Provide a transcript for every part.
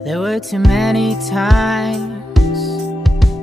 There were too many times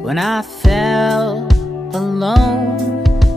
when I felt alone.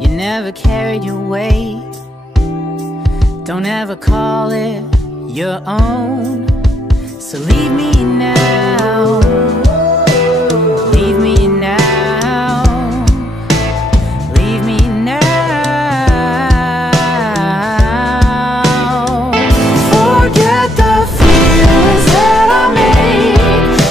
You never carried your weight. Don't ever call it your own. So leave me now.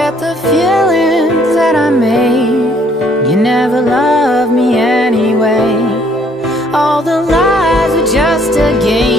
Forget the feelings that I made. You never loved me anyway. All the lies were just a game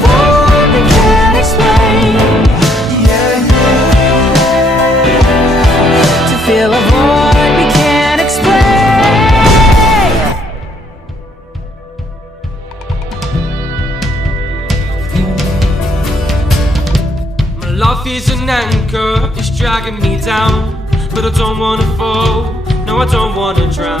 love is an anchor, it's dragging me down. But I don't wanna fall, no, I don't wanna drown.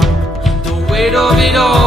The weight of it all